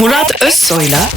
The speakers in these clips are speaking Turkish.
Murat Özsoy'la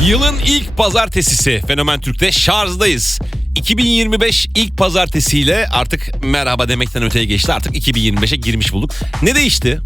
Yılın ilk pazartesisi Fenomen Türk'te şarjdayız. 2025 ilk pazartesiyle artık merhaba demekten öteye geçti. Artık 2025'e girmiş bulduk. Ne değişti?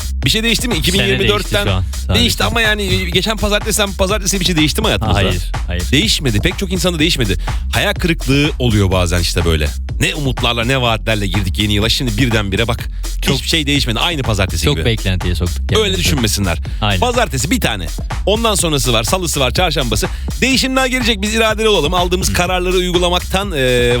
Bir şey değişti mi? değişti 2024'ten şu an, sadece. değişti ama yani geçen pazartesiden pazartesi bir şey değişti mi hayatımızda? Hayır, hayır. Değişmedi. Pek çok insanda değişmedi. Hayal kırıklığı oluyor bazen işte böyle. Ne umutlarla ne vaatlerle girdik yeni yıla. Şimdi birdenbire bak hiçbir şey değişmedi. Aynı pazartesi Çok gibi. beklentiye soktuk. kendimizi. Öyle düşünmesinler. Aynen. Pazartesi bir tane. Ondan sonrası var. Salısı var. Çarşambası. Değişimler gelecek. Biz iradeli olalım. Aldığımız kararları uygulamaktan e,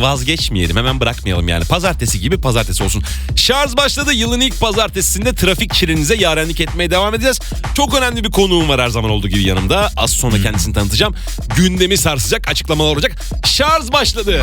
vazgeçmeyelim. Hemen bırakmayalım yani. Pazartesi gibi pazartesi olsun. Şarj başladı. Yılın ilk pazartesisinde trafik çilenize yarenlik etmeye devam edeceğiz. Çok önemli bir konuğum var her zaman olduğu gibi yanımda. Az sonra kendisini tanıtacağım. Gündemi sarsacak açıklamalar olacak. Şarj başladı.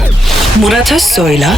Murat Özsoy'la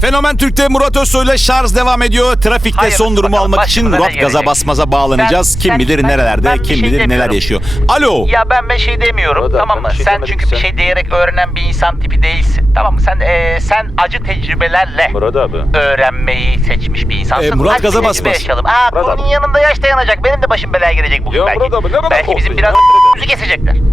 Fenomen Türk'te Murat Özsoy'la şarj devam ediyor. Trafikte Hayırlısı son durumu bakalım. almak için Başımıza Murat gaza gelecek? basmaza bağlanacağız. Ben- Kim ben- bilir ben- nerelerde, ben bir kim şey bilir neler demiyorum. yaşıyor. Alo. Ya ben bir şey demiyorum abi, tamam ben mı? bir şey sen demedim çünkü bir sen. şey diyerek öğrenen bir insan tipi değilsin. Tamam mı? Sen e, sen acı tecrübelerle Murat abi. öğrenmeyi seçmiş bir insansın. E, Murat Hadi gaza tecrübe basmaz. Yaşayalım. Aa Murat konunun abi. yanında yaş dayanacak. Benim de başım belaya girecek bugün Ya belki. Murat abi, ne kadar belki bizim korktun ya? müzik kesecekler.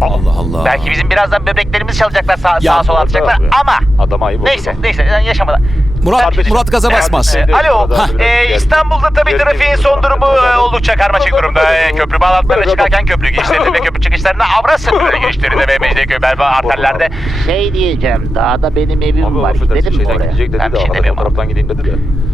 Allah Allah. Belki bizim birazdan böbreklerimizi çalacaklar sağ, Ya sağa sola Murat atacaklar. abi. Ama Adama ayıp oldu neyse neyse yani yaşamadan. Murat, Kardeşim, Murat gaza basmaz. e, alo. E. İstanbul'da tabii trafiğin son durumu e, oldukça karmaşık abi, durumda. E. Köprü bağlantılarına çıkarken köprü girişlerinde ve köprü çıkışlarında avra sınırları girişlerinde ve Mecidiyeköy Belva arterlerde. Şey diyeceğim, dağda benim evim Abi var. Gidelim mi oraya? gidecek dedi Ben de bir şey demiyorum abi. fotoğraftan gideyim dedi de.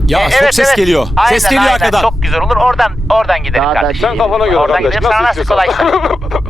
Ya E, çok evet, ses evet. geliyor. Aynen, ses geliyor aynen. arkadan. Çok güzel olur. Oradan oradan gidelim Dağda kardeşim. Sen kafana göre Oradan kardeş gidelim sana nasıl kolaysa.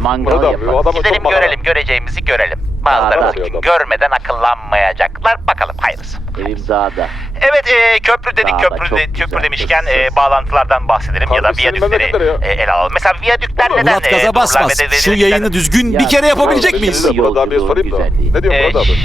Mangal Murat abi yapalım. o adamı çok Gidelim görelim göreceğimizi görelim. Dağda. çünkü görmeden akıllanmayacaklar. Bakalım hayırlısı. Evim dağda. Evet e, köprü dedik köprü, çok de, güzel, köprü demişken e, bağlantılardan bahsedelim ya da Kardeş, senin viyadükleri memleketleri e, ele alalım. Mesela viyadükler neden Murat e, gaza dururlar basmaz. ve de- Şu de- yayını düzgün Ya, bir kere yapabilecek miyiz? abi, Murat abiye sorayım da. Ne diyor Ee, Murat abi?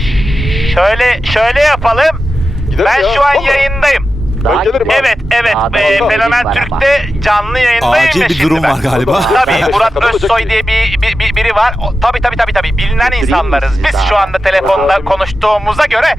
Şöyle şöyle yapalım. Gidelim ben ya, şu an vallahi. yayındayım. Dağa gelirim abi. Evet evet Dağda e, orada Fenomen. Türk'te canlı yayındayım Acil bir şimdi durum ben- var galiba. Tabii Murat Özsoy diye bir, bir, bir- biri var. O, tabii tabii tabii tabii bilinen Bitireyim mi insanlarız. sizi Biz daha? şu anda telefonda konuştuğumuza göre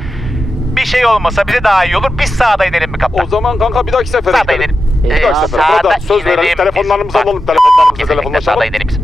bir şey olmasa bize daha iyi olur. Biz sağda inelim mi kaptan? O zaman kanka bir dahaki sefere Sağda gidelim. inelim. Bir Ee, dahaki sefere. sağda söz verelim. inelim Telefonlarımızı biz. alalım. Telefonlarımızı Kesinlikle telefonlaşalım. sağda inelim biz.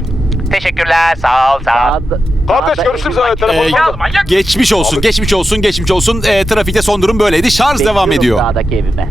Teşekkürler sağ ol sağ ol. Kardeş görüşürüz. evim var. e, Telefonla. Ee, manyak. geçmiş olsun, geçmiş olsun, geçmiş olsun. Ee, trafikte son durum böyleydi. Şarj devam ediyor. Evime.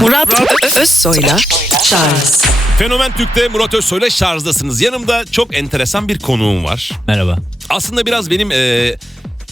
Murat Ö- Özsoy'la Şarj Fenomen Türk'te Murat Özsoy'la şarjdasınız. Yanımda çok enteresan bir konuğum var. Merhaba. Aslında biraz benim e,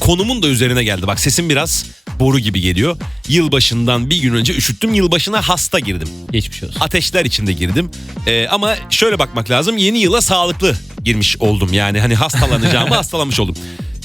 konumun da üzerine geldi. Bak sesim biraz boru gibi geliyor. Yılbaşından bir gün önce üşüttüm. Yılbaşına hasta girdim. Geçmiş olsun. Ateşler içinde girdim. E, ama şöyle bakmak lazım. Yeni yıla sağlıklı girmiş oldum. Yani hani hastalanacağımı hastalanmış oldum.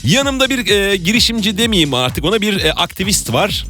Yanımda bir e, girişimci demeyeyim artık ona bir e, aktivist var.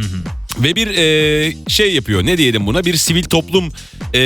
Ve bir e, şey yapıyor ne diyelim buna bir sivil toplum e,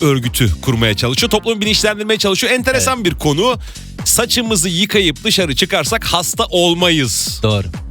örgütü kurmaya çalışıyor. Toplumu bilinçlendirmeye çalışıyor. Enteresan bir konu. Saçımızı yıkayıp dışarı çıkarsak hasta olmayız. Doğru.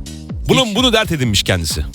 Bunu, bunu dert edinmiş kendisi.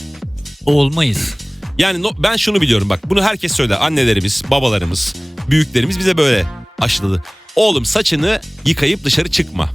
Olmayız. Yani no- ben şunu biliyorum bak bunu herkes söyler. Annelerimiz, babalarımız, büyüklerimiz bize böyle aşıladı. Oğlum saçını yıkayıp dışarı çıkma.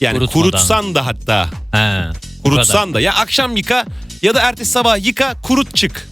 Yani Kurutmadan. kurutsan da hatta He. kurutsan da ya akşam yıka ya da ertesi sabah yıka kurut çık.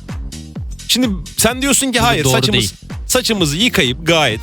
Şimdi sen diyorsun ki Bu hayır doğru saçımız değil. saçımızı yıkayıp gayet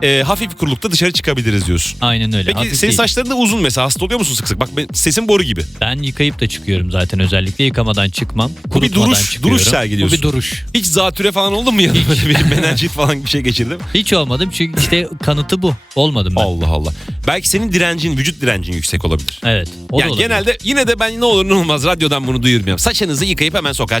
e, hafif kurulukta dışarı çıkabiliriz diyorsun. Aynen öyle. Peki Hafif senin değil. saçların da uzun mesela hasta oluyor musun sık sık? Bak ben, sesin boru gibi. Ben yıkayıp da çıkıyorum zaten özellikle yıkamadan çıkmam. Bu bir duruş, çıkıyorum. duruş sergiliyorsun. Bu bir duruş. Hiç zatüre falan oldu mu ya böyle bir menenjit falan bir şey geçirdim? Hiç olmadım çünkü işte kanıtı bu. Olmadım ben. Allah Allah. Belki senin direncin, vücut direncin yüksek olabilir. Evet. O da yani olabilir. genelde yine de ben ne olur ne olmaz radyodan bunu duyurmuyorum. Saçınızı yıkayıp hemen sokağa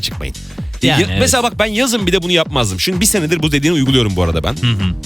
çıkmayın. Yani Ya- evet. Mesela bak ben yazın bir de bunu yapmazdım. Şimdi bir senedir bu dediğini uyguluyorum bu arada ben.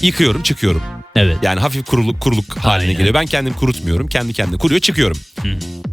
Yıkıyorum çıkıyorum. Evet. Yani hafif kuruluk, kuruluk haline Aynen. geliyor. Ben kendim kurutmuyorum. Kendi kendine kuruyor çıkıyorum.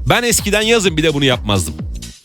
Ben eskiden yazın bir de bunu yapmazdım.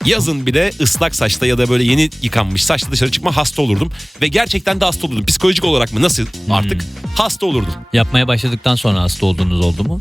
Yazın bir de ıslak saçta ya da böyle yeni yıkanmış saçta dışarı çıkma hasta olurdum. Ve gerçekten de hasta olurdum. Psikolojik olarak mı nasıl artık hasta olurdum. Yapmaya başladıktan sonra hasta olduğunuz oldu mu?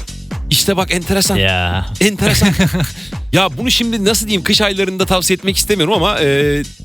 İşte bak enteresan. Ya. Enteresan. Ya bunu şimdi nasıl diyeyim kış aylarında tavsiye etmek istemiyorum ama e,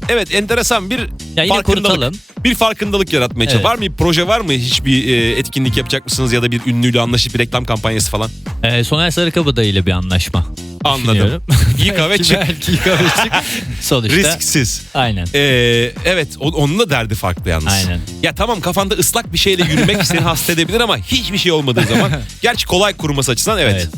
evet enteresan bir Ya yine farkındalık. kurutalım. Bir farkındalık yaratmaya çalışıyor. Evet. Var mı bir proje var mı? Hiçbir e, etkinlik yapacak mısınız ya da bir ünlüyle anlaşıp bir reklam kampanyası falan? Ee, Soner Sarıkabada ile bir anlaşma. Anladım. düşünüyorum. Yıka ve Belki- çık. Belki yıka ve çık. Sonuçta. Risksiz. Aynen. Ee, evet o- onun da derdi farklı yalnız. Aynen. Ya tamam kafanda ıslak bir şeyle yürümek seni hasta edebilir ama hiçbir şey olmadığı zaman. gerçi kolay kuruması açısından evet. Evet.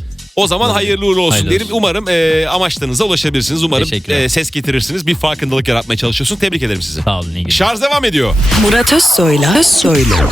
O zaman hayırlı uğurlu olsun Hayırlı olsun. Umarım e, amaçlarınıza ulaşabilirsiniz. Umarım Teşekkürler. e, ses getirirsiniz. Bir farkındalık yaratmaya çalışıyorsun. Tebrik ederim sizi. Sağ olun. iyi günler. Şarj devam ediyor. Murat Özsoy'la Özsoy'la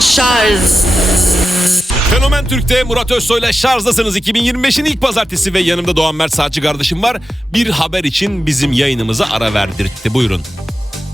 Fenomen Türk'te Murat Özsoy'la şarjdasınız. 2025'in ilk pazartesi ve yanımda Doğan Mert Saatçı kardeşim var. Bir haber için bizim yayınımıza ara verdirtti. Buyurun.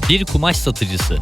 Bir kumaş satıcısı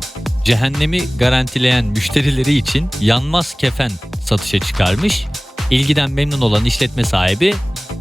cehennemi garantileyen müşterileri için yanmaz kefen satışa çıkarmış. İlgiden memnun olan işletme sahibi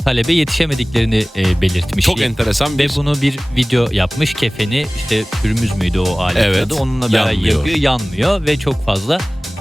talebe yetişemediklerini e, belirtmiş. Çok enteresan Ve bir... bunu bir video yapmış. Kefeni işte pürmüz müydü o alet Evet, adı. Onunla beraber yanmıyor. yakıyor, yanmıyor ve çok fazla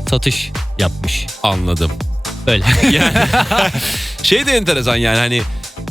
satış yapmış. Anladım. Öyle. Yani şey de enteresan yani hani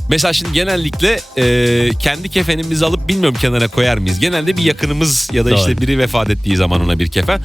mesela şimdi genellikle e, kendi kefenimizi alıp bilmiyorum kenara koyar mıyız? Genelde bir yakınımız ya da Doğru. işte biri vefat ettiği zaman ona bir kefen.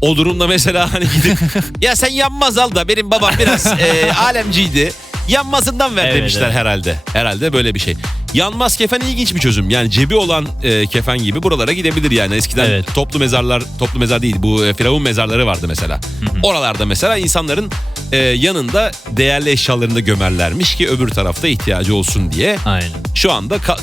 O durumda mesela hani gidip ya sen yanmaz al da benim babam biraz e, alemciydi. Yanmasından ver Evet, demişler evet. herhalde. Herhalde böyle bir şey. Yanmaz kefen ilginç bir çözüm. Yani cebi olan e, kefen gibi buralara gidebilir yani. Eskiden Evet. toplu mezarlar, toplu mezar değil bu e, firavun mezarları vardı mesela. Oralarda mesela insanların e, yanında değerli eşyalarını da gömerlermiş ki öbür tarafta ihtiyacı olsun diye. Aynen. Şu anda ka-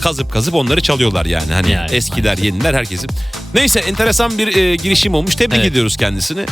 kazıp kazıp onları çalıyorlar yani. Hani Yani, eskiler, maalesef. yeniler herkesin. Neyse enteresan bir e, girişim olmuş. Tebrik Evet. ediyoruz kendisini.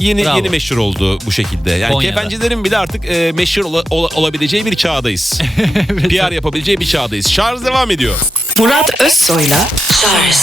Yeni Bravo. yeni meşhur oldu bu şekilde. Yani Konya'da. kefencilerin bile artık e, meşhur ola- ola- olabileceği bir çağdayız. PR yapabileceği bir çağdayız. Şarj devam ediyor. Murat Özsoy'la Şarj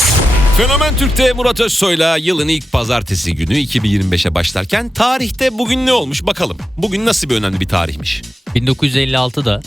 Fenomen Türk'te Murat Özsoy'la yılın ilk pazartesi günü 2025'e başlarken tarihte bugün ne olmuş bakalım. Bugün nasıl bir önemli bir tarihmiş. 1956'da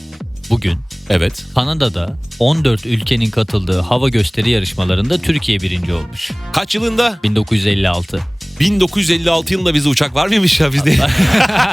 bugün Evet. Kanada'da 14 ülkenin katıldığı hava gösteri yarışmalarında Türkiye birinci olmuş. Kaç yılında? 1956. 1956 yılında bizde uçak var mıymış ya bizde?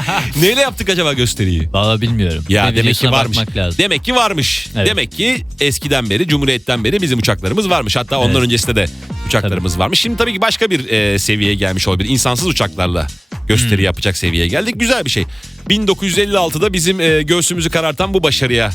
Neyle yaptık acaba gösteriyi? Valla bilmiyorum. Ya Bir demek ki videosuna varmış. bakmak lazım. Demek ki varmış. Evet. Demek ki eskiden beri Cumhuriyet'ten beri bizim uçaklarımız varmış. Hatta ondan Evet. öncesinde de uçaklarımız varmış. Şimdi tabii ki başka bir e, seviyeye gelmiş olabilir. İnsansız uçaklarla gösteri Hmm. yapacak seviyeye geldik. Güzel bir şey. 1956'da bizim e, göğsümüzü karartan bu başarıya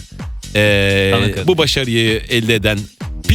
e, Tanık. bu başarıyı elde eden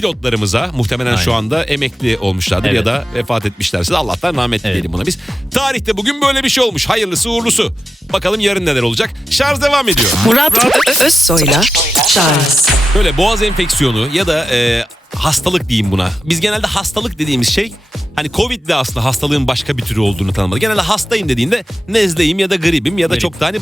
pilotlarımıza muhtemelen şu Aynen. anda emekli olmuşlardır ya Evet. da vefat etmişlerse de Allah'tan rahmet Evet. diyelim buna biz. Tarihte bugün böyle bir şey olmuş. Hayırlısı uğurlusu. Bakalım yarın neler olacak. Şarj devam ediyor. Murat Özsoy'la Şarj Böyle boğaz enfeksiyonu ya da e, hastalık diyeyim buna. Biz genelde hastalık dediğimiz şey hani Covid de aslında hastalığın başka bir türü olduğunu tanımladık. Genelde hastayım dediğinde nezleyim ya da gribim ya da Grip. çok da hani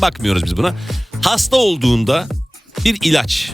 bakmıyoruz biz buna. Hasta olduğunda bir ilaç,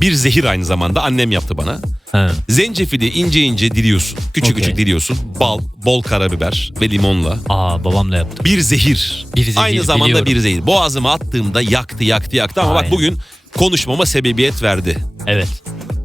bir zehir aynı zamanda annem yaptı bana. Ha. Zencefili ince ince diliyorsun. Küçük Okey. küçük diliyorsun. Bal, bol karabiber ve limonla. Aa babamla yaptım. Bir zehir. Bir zehir, Aynı zamanda biliyorum. bir zehir. Boğazıma attığımda yaktı yaktı yaktı ama bak Aynen. bugün konuşmama sebebiyet verdi. Evet.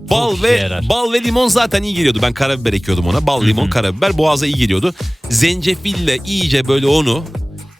Bal ve işe yarar. bal ve limon zaten iyi geliyordu. Ben karabiber ekiyordum ona. Bal, limon, karabiber boğaza iyi geliyordu. Zencefille iyice böyle onu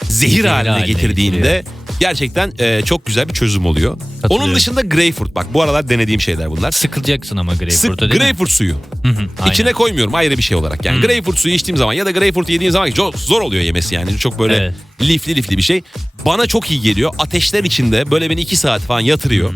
zehir, haline, haline getirdiğinde getiriyor. Gerçekten e, çok güzel bir çözüm oluyor. Onun dışında greyfurt bak bu aralar denediğim şeyler bunlar. Sıkılacaksın ama Sık greyfurt'a değil greyfurt suyu. Hı hı, aynen. İçine koymuyorum ayrı bir şey olarak. Yani greyfurt suyu içtiğim zaman ya da greyfurt yediğim zaman çok zor oluyor yemesi yani. Çok böyle Evet. lifli lifli bir şey. Bana çok iyi geliyor. Ateşler içinde böyle beni iki saat falan yatırıyor.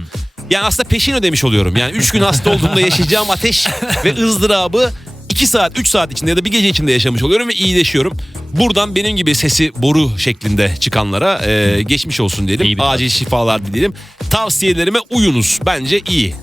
Yani aslında peşin ödemiş oluyorum. Yani üç gün hasta olduğumda yaşayacağım ateş ve ızdırabı 2 saat 3 saat içinde ya da bir gece içinde yaşamış oluyorum ve iyileşiyorum. Buradan benim gibi sesi boru şeklinde çıkanlara e, geçmiş olsun diyelim. Acil şifalar dileyelim. Tavsiyelerime uyunuz. Bence iyi.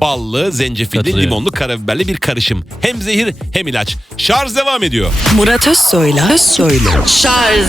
Ballı, zencefilli, limonlu, karabiberli bir karışım. Hem zehir hem ilaç. Şarj devam ediyor. Murat Özsoy'la Özsoy'la Şarj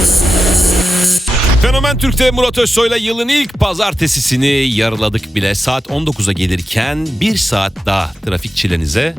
Fenomen Türk'te Murat Özsoy'la yılın ilk pazartesisini yarıladık bile. Saat 19'a gelirken bir saat daha trafik çilenize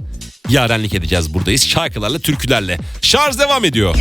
yarenlik edeceğiz buradayız. Şarkılarla, türkülerle. Şarj devam ediyor.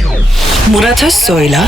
Murat Özsoy'la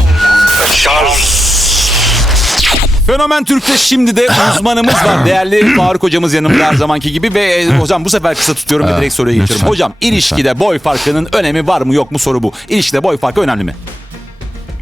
Fenomen Türk'te şimdi de uzmanımız var. Değerli Faruk hocamız yanımda her zamanki gibi. Ve e, hocam bu sefer kısa tutuyorum ve direkt soruya geçiyorum. lütfen. Hocam ilişkide boy farkının önemi var mı yok mu soru bu. İlişkide boy farkı önemli mi?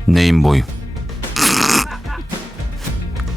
Neyin boyu?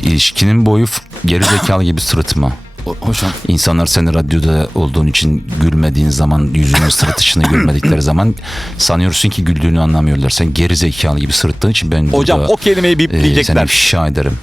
İlişkinin boyu f- geri zekalı gibi sırıtma. Hocam İnsanlar seni radyoda olduğun için gülmediğin zaman, yüzünün sırıtışını görmedikleri zaman sanıyorsun ki güldüğünü anlamıyorlar. Sen geri zekalı gibi sırıttığın için ben hocam burada, o kelimeyi e, bipleyecekler. seni ifşa ederim.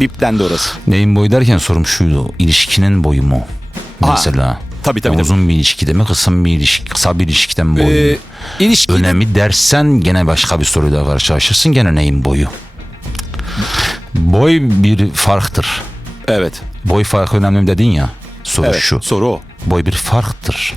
Biplendi orası. Neyin boyu derken sorum şuydu. İlişkinin boyu mu? Ha, Mesela. tabii, tabii, tabii. Uzun bir ilişkide mi, kısa bir ilişki, kısa bir ilişkiden boyu Ee, ilişkide Önemi dersen gene başka bir soruyla karşılaşırsın. Gene neyin boyu? Boy bir farktır. Evet. Boy farkı önemli mi dedin ya. Soru Evet. şu. Soru o. Boy bir farktır.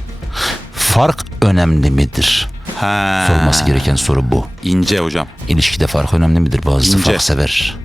Fark önemli midir? Ha. Sorması gereken soru bu. İnce hocam. İlişkide fark önemli midir? Bazısı İnce. fark sever.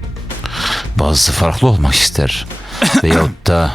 Bazısı farklı olmak ister. Veyahut da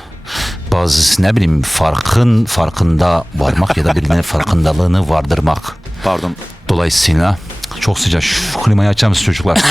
bazısı ne bileyim farkın farkında varmak ya da birinin farkındalığını vardırmak. Pardon. Dolayısıyla çok sıcak. Şu klimayı açar mısınız çocuklar?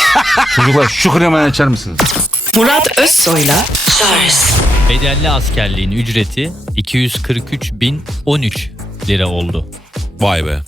çocuklar şu klimayı açar mısınız? Murat Özsoy'la Charles Bedelli askerliğin ücreti 243.013 lira oldu. Vay be.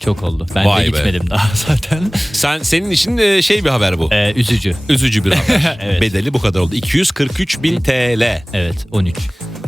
Çok oldu. Ben Vay de be. gitmedim daha zaten. Sen senin için e, şey bir haber bu. Ee, üzücü. Üzücü bir haber. Evet. Bedeli bu kadar oldu. 243 bin TL. Evet 13.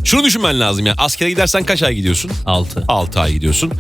Şunu düşünmen lazım ya. Askere gidersen kaç ay gidiyorsun? 6. 6 ay gidiyorsun.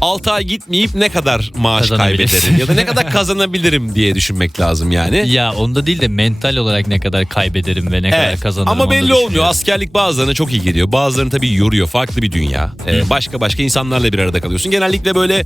6 ay gitmeyip ne kadar maaş kaybederim ya da ne kadar kazanabilirim diye düşünmek lazım yani. Ya onda değil de mental olarak ne kadar kaybederim ve ne kadar Evet. kazanırım Ama belli olmuyor. Askerlik bazılarına çok iyi geliyor. Bazılarını tabii yoruyor. Farklı bir dünya. Ee, başka başka insanlarla bir arada kalıyorsun. Genellikle böyle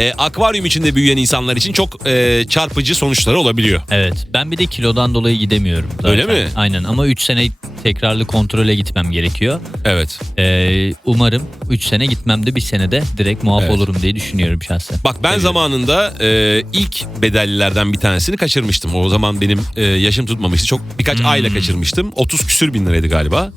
e, akvaryum içinde büyüyen insanlar için çok e, çarpıcı sonuçları olabiliyor. Evet. Ben bir de kilodan dolayı gidemiyorum. zaten. Öyle mi? Aynen ama 3 sene tekrarlı kontrole gitmem gerekiyor. Evet. Ee, umarım 3 sene gitmem de bir senede direkt muaf Evet. olurum diye düşünüyorum şahsen. Bak ben Seviyorum. zamanında e, ilk bedellilerden bir tanesini kaçırmıştım. O zaman benim e, yaşım tutmamıştı. Çok birkaç Hmm. ayla kaçırmıştım. 30 küsür bin liraydı galiba.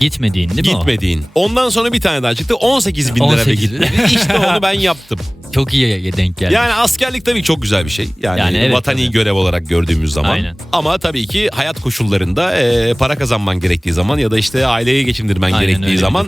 Gitmediğin değil mi o? Gitmediğin. Ondan sonra bir tane daha çıktı. 18 bin lira ve 18 gitti. işte onu ben yaptım. Çok iyi denk geldi. Yani askerlik tabii çok güzel bir şey. Yani, Yani evet, vatani tabii. görev olarak gördüğümüz zaman. Aynen. Ama tabii ki hayat koşullarında e, para kazanman gerektiği zaman ya da işte aileyi geçindirmen Aynen öyle gerektiği bir zaman.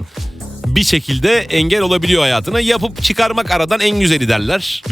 Bir şekilde engel olabiliyor hayatına. Yapıp çıkarmak aradan en güzeli derler.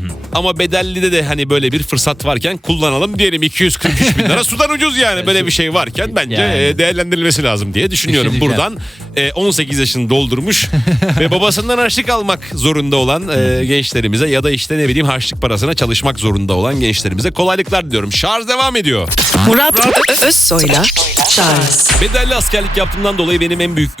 Ama bedellide de hani böyle bir fırsat varken kullanalım diyelim 243 bin lira sudan ucuz yani böyle bir şey varken bence Yani. e, değerlendirilmesi lazım diye düşünüyorum. Buradan e, 18 yaşını doldurmuş ve babasından harçlık almak zorunda olan e, gençlerimize ya da işte ne bileyim harçlık parasına çalışmak zorunda olan gençlerimize kolaylıklar diliyorum. Şarj devam ediyor. Murat Ö- Özsoy'la Charles Bedelli askerlik yaptığımdan dolayı benim en büyük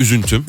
üzüntüm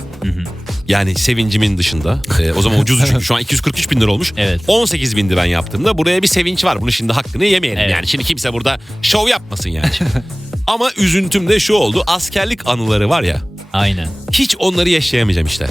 yani sevincimin dışında. e, o zaman ucuz çünkü şu an 243 bin lira olmuş. Evet. 18 bindi ben yaptığımda. Buraya bir sevinç var. Bunu şimdi hakkını yemeyelim Evet. yani. Şimdi kimse burada şov yapmasın yani. Ama üzüntüm de şu oldu. Askerlik anıları var ya. Aynen. Hiç onları yaşayamayacağım işte.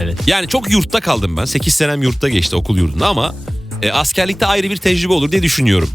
Evet. Yani çok yurtta kaldım ben. 8 senem yurtta geçti okul yurdunda ama e, askerlikte ayrı bir tecrübe olur diye düşünüyorum.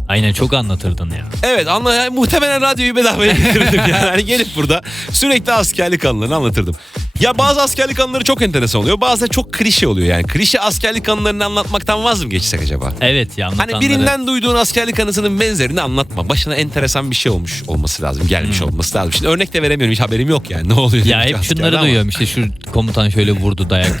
Aynen çok anlatırdın ya. Evet anla yani muhtemelen radyoyu bedavaya getirirdim yani. Hani gelip burada sürekli askerlik anılarını anlatırdım. Ya bazı askerlik anıları çok enteresan oluyor. Bazı da çok klişe oluyor yani. Klişe askerlik anılarını anlatmaktan vaz mı geçsek acaba? Evet ya Hani birinden duyduğun askerlik anısının benzerini anlatma. Başına enteresan bir şey olmuş olması lazım. Gelmiş olması lazım. Şimdi örnek de veremiyorum. Hiç haberim yok yani. Ne oluyor? Ya hep askerde şunları ama. duyuyorum işte şu komutan şöyle vurdu dayak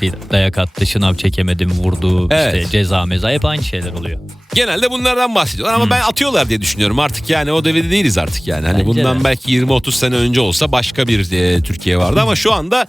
dayak attı şınav çekemedim vurdu Evet. işte ceza meza hep aynı şeyler oluyor. Genelde bunlardan bahsediyorlar ama ben atıyorlar diye düşünüyorum. Artık yani o devirde değiliz artık yani. Hani Bence bundan de. belki 20-30 sene önce olsa başka bir e, Türkiye vardı ama şu anda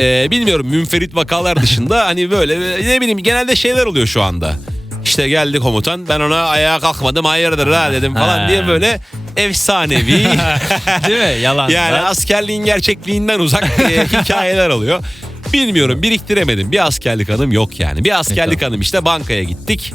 e, bilmiyorum münferit vakalar dışında hani böyle e, ne bileyim genelde şeyler oluyor şu anda. İşte geldi komutan ben ona ayağa kalkmadım hayırdır ha dedim falan Ha. diye böyle efsanevi Değil mi? Yalan. yani askerliğin gerçekliğinden uzak e, hikayeler oluyor. Bilmiyorum biriktiremedim. Bir askerlik anım yok yani. Bir askerlik anım işte bankaya gittik.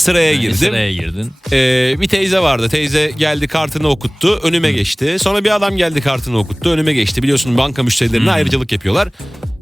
Sıraya girdim. Sıraya girdin. Ee, bir teyze vardı. Teyze geldi kartını okuttu. Önüme geçti. Sonra bir adam geldi kartını okuttu. Önüme geçti. Biliyorsun banka müşterilerine ayrıcalık yapıyorlar.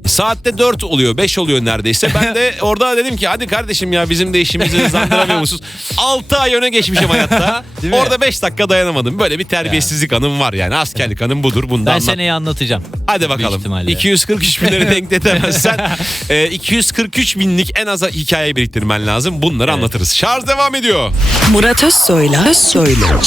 Saatte 4 oluyor 5 oluyor neredeyse. Ben de orada dedim ki hadi kardeşim ya bizim de işimizi hızlandıramıyor musunuz? 6 ay öne geçmişim hayatta. Orada 5 dakika dayanamadım. Böyle bir terbiyesizlik anım var yani. Askerlik anım budur. Bunu da Ben anlat. seneye anlatacağım. Hadi bakalım. ihtimalle. 243 binleri denk getiremezsen e, 243 binlik en az hikaye biriktirmen lazım. Bunları anlatırız. Şarj devam ediyor. Murat Özsoy'la Özsoy'la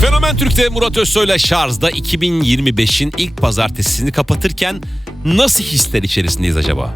Fenomen Türk'te Murat Özsoy'la Şarj'da 2025'in ilk pazartesisini kapatırken nasıl hisler içerisindeyiz acaba?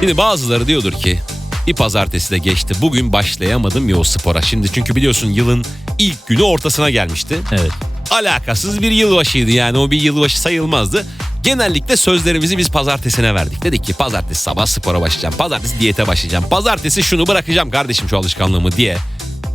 Şimdi bazıları diyordur ki bir pazartesi de geçti. Bugün başlayamadım ya o spora. Şimdi çünkü biliyorsun yılın ilk günü ortasına gelmişti. Evet. alakasız bir yılbaşıydı yani o bir yılbaşı sayılmazdı. Genellikle sözlerimizi biz pazartesine verdik. Dedik ki pazartesi sabah spora başlayacağım. Pazartesi diyete başlayacağım. Pazartesi şunu bırakacağım kardeşim şu alışkanlığımı diye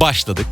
başladık.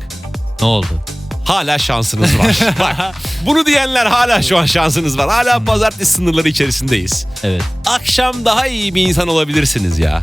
Ne oldu? Hala şansınız var. Bak bunu diyenler hala şu an şansınız var. Hala pazartesi sınırları içerisindeyiz. Evet. Akşam daha iyi bir insan olabilirsiniz ya.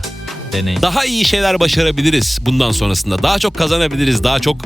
Deneyin. Daha iyi şeyler başarabiliriz bundan sonrasında. Daha çok kazanabiliriz. Daha çok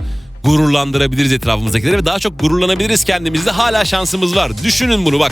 gururlandırabiliriz etrafımızdakileri ve daha çok gururlanabiliriz kendimizde. Hala şansımız var. Düşünün bunu bak.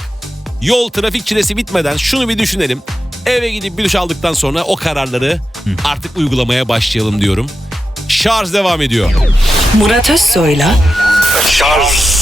Yol trafik çilesi bitmeden şunu bir düşünelim. Eve gidip bir duş aldıktan sonra o kararları artık uygulamaya başlayalım diyorum. Şarj devam ediyor. Murat Özsoy'la Şarj.